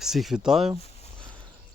Всіх вітаю.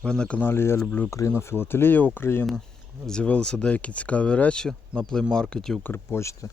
Ви на каналі Я люблю Україну, Філателія Україна. З'явилися деякі цікаві речі на плеймаркеті Укрпочти.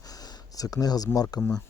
Це книга з марками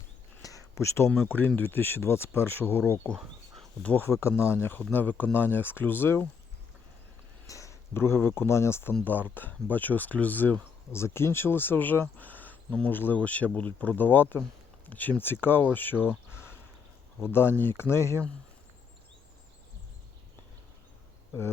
Почтової України 2021 року у двох виконаннях. Одне виконання ексклюзив, друге виконання стандарт. Бачу, ексклюзив закінчилося вже, ну можливо ще будуть продавати. Чим цікаво, що в даній книгі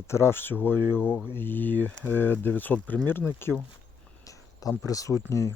Тираж всього її е, 900 примірників. Там присутній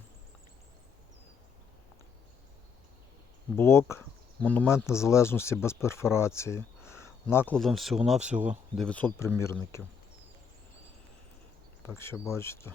блок Монумент Незалежності без перфорації. Накладом всього-навсього 900 примірників. Так що бачите.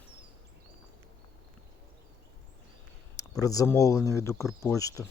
Предзамовлення від Укрпочти.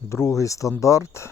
Другий стандарт.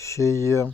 Ще є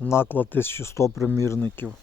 наклад 1100 примірників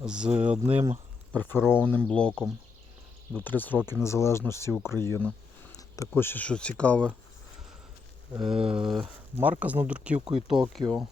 з одним перфорованим блоком до 30 років незалежності України. Також що цікаве, е, марка з надруківкою Токіо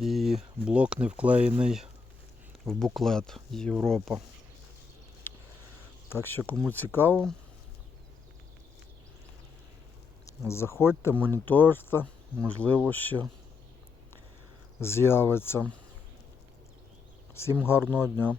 і блок не вклеєний в буклет Європа. Так що кому цікаво. Заходьте, моніторте, можливо ще з'явиться. Всім гарного дня!